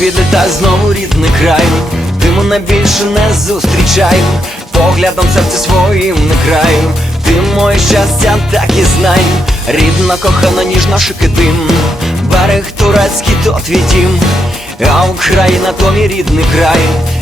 відлітай знову рідний край, ти мене більше не зустрічай, поглядом серце своїм не краю, ти моє щастя, так і знай, рідна, кохана, ніжна шикидим, берег турецький, то твій дім, а Україна то мій рідний край,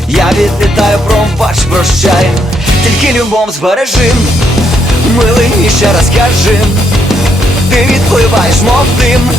я відлітаю, пробач, прощай, тільки любов збережи, милий, ще раз кажи, ти відпливаєш, мов дим.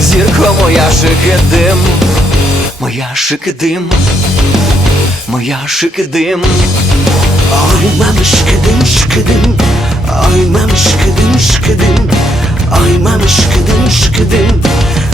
Зірко моя шикидим, моя шикидим, моя шикидим. Ой, мама, шкидим, шкидим, ой, мама, шкидим, шкидим, ой, мама, шкидим, шкидим.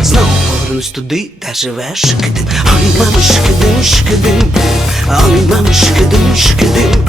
Знову повернусь туди, де живе шкидим. Ой, мама, шкидим, шкидим, ой, мама, шкидим, шкидим,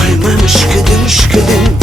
ой, мама, шкидим, шкидим.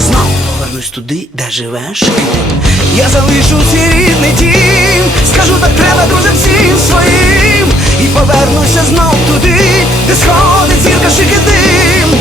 Знову повернусь туди, де живе шкидим. Я залишу свій рідний дім, скажу так треба друзям всім своїм, і повернуся знов туди, де сходить зірка шикидим.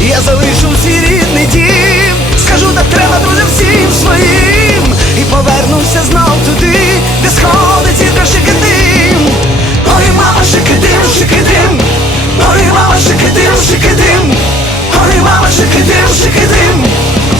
Я залишу свій рідний дім, скажу так треба друзям всім своїм, і повернуся знов туди, де сходить зірка шикидим. Ой, мама, шикидим, шикидим, ой, мама, шикидим, шикидим, ой, мама, шикидим, шикидим.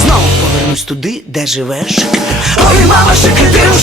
Знову повернусь туди, де живе шикидим. Ой, мама, шикидим, шикидим,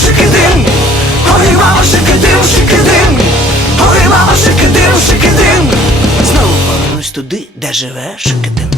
де живе шикидим.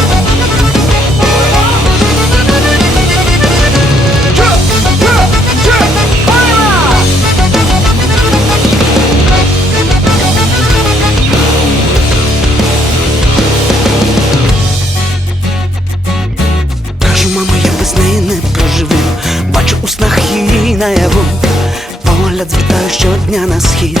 Схід.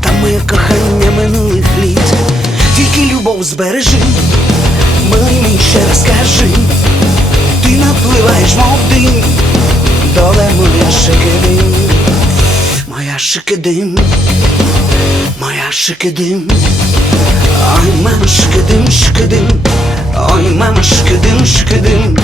Там моє кохання минулих літ. Тільки любов збережи, милий мій ще раз скажи. Ти напливаєш, мов дим, доле моя шикидим, моя шикидим, моя шикидим. Ой, мама, шкидим, шкидим, ой, мама, шкидим, шкидим,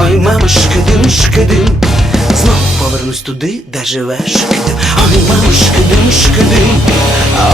ой, мама, шкидим, шкидим. Знов повернусь туди, де живе шкидим. Ой, мама, шкидим, шкидим,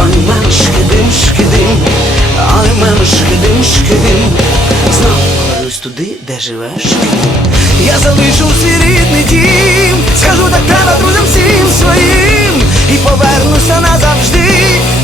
ой, мама, шкидим, шкидим, ой, мама, шкидим, шкидим. Знов повернусь туди, де живе шкидим. Я залишу свій рідний дім, скажу так треба друзям всім своїм, і повернуся назавжди,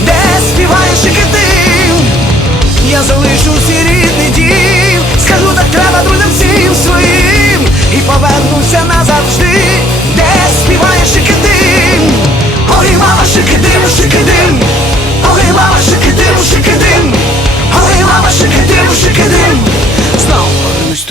де співає шикидим. Я залишу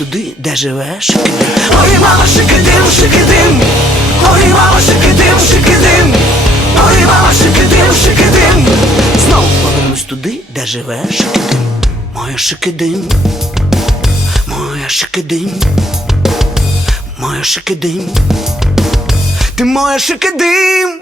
туди, де живе шикидим. Ой, мама, шикидим, шикидим, ой, мама, шикидим, шикидим, ой, мама, шикидим, шикидим. Знов повернусь туди, де живе шикидим. Моя шикидим, моя шикидим, моя шикидим. Ти моя шикидим.